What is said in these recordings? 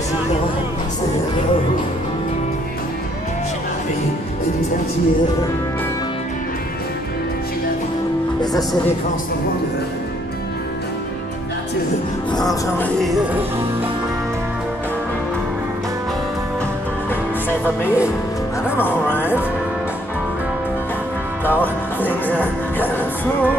lost hello. She might be in Tangier. As a city across the water. Not two miles from here. Say for me, and I'm alright. Though things are of slow.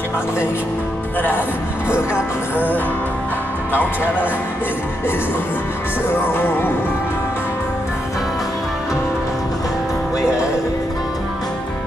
She might think that I've forgotten her. Don't tell her it isn't so. We had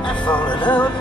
a fallen out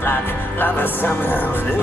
like lovers sometimes do.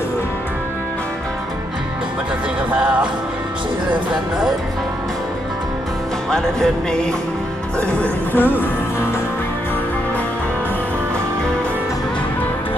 But to think of how she left that night, well, it hit me through and through.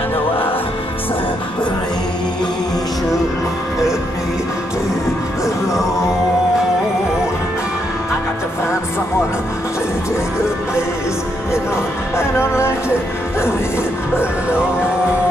And though our separation hurt me to find someone to take her place. You know, I don't like to be alone.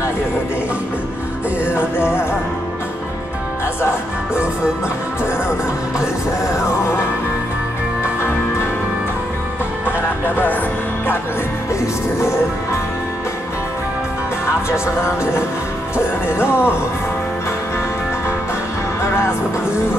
And I hear her name here and there as I go from town to town. And I've never gotten used to it. I've just learned to turn it off. Her eyes were blue,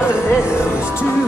her hair was too.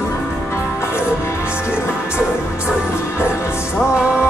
Her skin so sweet and soft.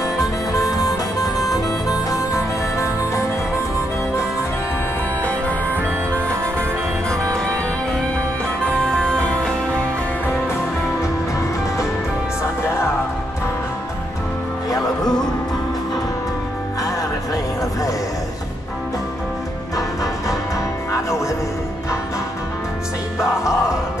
By heart,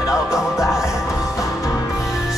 and all gone by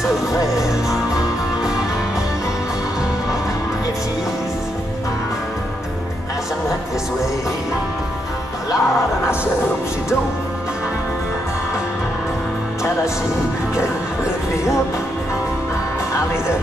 so fast. If she's passing back this way, Lord, and I sure hope she don't tell her she can lift me up. I'll either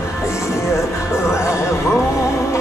here or I won't.